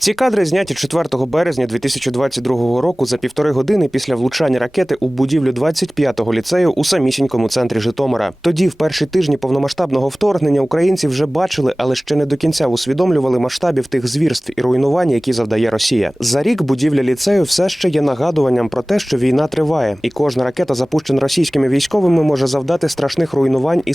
Ці кадри зняті 4 березня 2022 року за півтори години після влучання ракети у будівлю 25-го ліцею у самісінькому центрі Житомира. Тоді, в перші тижні повномасштабного вторгнення, українці вже бачили, але ще не до кінця усвідомлювали масштабів тих звірств і руйнувань, які завдає Росія. За рік будівля ліцею все ще є нагадуванням про те, що війна триває, і кожна ракета, запущена російськими військовими, може завдати страшних руйнувань і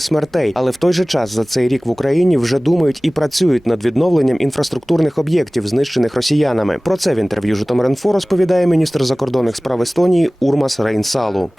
смертей. Але в той же час за цей рік в Україні вже думають і працюють над відновленням інфраструктурних об'єктів, знищених росіянами. Про це в інтерв'ю Житомир.Інфо розповідає міністр закордонних справ Естонії Урмас Рейнсалу.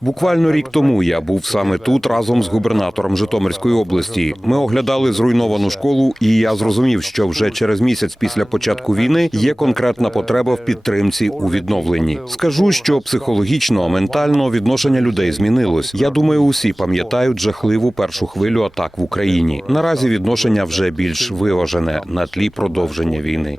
Буквально рік тому я був саме тут разом з губернатором Житомирської області. Ми оглядали зруйновану школу, і я зрозумів, що вже через місяць після початку війни є конкретна потреба в підтримці у відновленні. Скажу, що психологічно, ментально відношення людей змінилось. Я думаю, усі пам'ятають жахливу першу хвилю атак в Україні. Наразі відношення вже більш виважене на тлі продовження війни.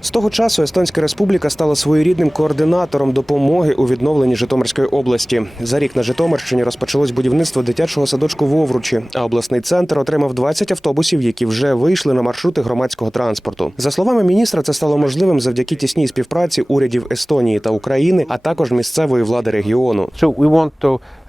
З того часу Естонська Республіка стала своєрідним координатором допомоги у відновленні Житомирської області. За рік на Житомирщині розпочалось будівництво дитячого садочку в Овручі, а обласний центр отримав 20 автобусів, які вже вийшли на маршрути громадського транспорту. За словами міністра, це стало можливим завдяки тісній співпраці урядів Естонії та України, а також місцевої влади регіону.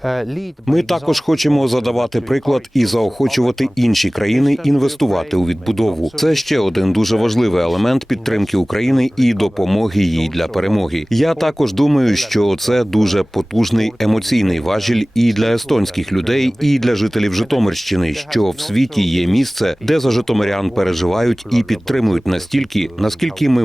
Lead. Ми також хочемо задавати приклад і заохочувати інші країни інвестувати у відбудову. Це ще один дуже важливий елемент підтримки України і допомоги їй для перемоги. Я також думаю, що це дуже потужний емоційний важіль і для естонських людей, і для жителів Житомирщини, що в світі є місце, де за житомирян переживають і підтримують настільки, наскільки ми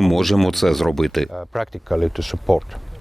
можемо це зробити.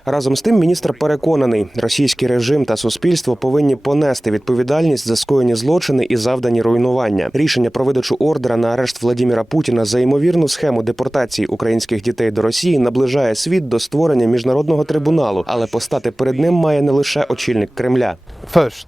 Разом з тим, міністр переконаний, російський режим та суспільство повинні понести відповідальність за скоєні злочини і завдані руйнування. Рішення про видачу ордера на арешт Владіміра Путіна за ймовірну схему депортації українських дітей до Росії наближає світ до створення міжнародного трибуналу, але постати перед ним має не лише очільник Кремля. First,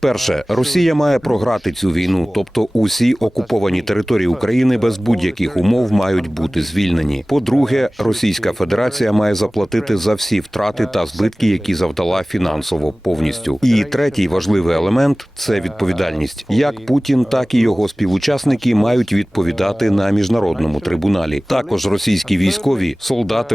Перше, Росія має програти цю війну, тобто усі окуповані території України без будь-яких умов мають бути звільнені. По-друге, Російська Федерація має заплатити за всі втрати та збитки, які завдала фінансово повністю. І третій важливий елемент це відповідальність. Як Путін, так і його співучасники мають відповідати на міжнародному трибуналі. Також російські військові, солдати,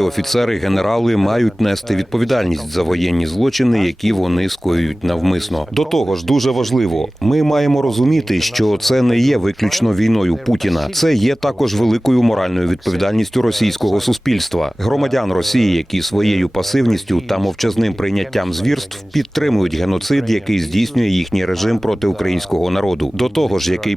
офіцери, генерали мають нести відповідальність за воєнні злочини, які вони скоюють навмисно. До того ж, дуже важливо, ми маємо розуміти, що це не є виключно війною Путіна. Це є також великою моральною відповідальністю російського суспільства, громадян Росії, які своєю пасивністю та мовчазним прийняттям звірств підтримують геноцид, який здійснює їхній режим проти українського народу. До того ж, який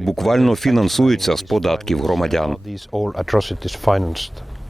буквально фінансується з податків громадян.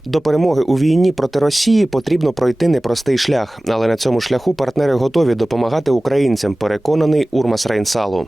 До перемоги у війні проти Росії потрібно пройти непростий шлях, але на цьому шляху партнери готові допомагати українцям. Переконаний Урмас Рейнсалу.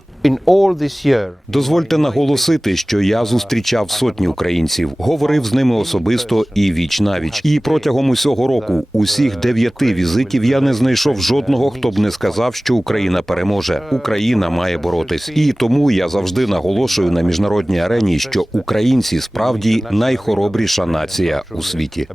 Дозвольте наголосити, що я зустрічав сотні українців, говорив з ними особисто і віч навіч. І протягом усього року, усіх дев'яти візитів, я не знайшов жодного, хто б не сказав, що Україна переможе. Україна має боротись. І тому я завжди наголошую на міжнародній арені, що українці справді найхоробріша нація у світі.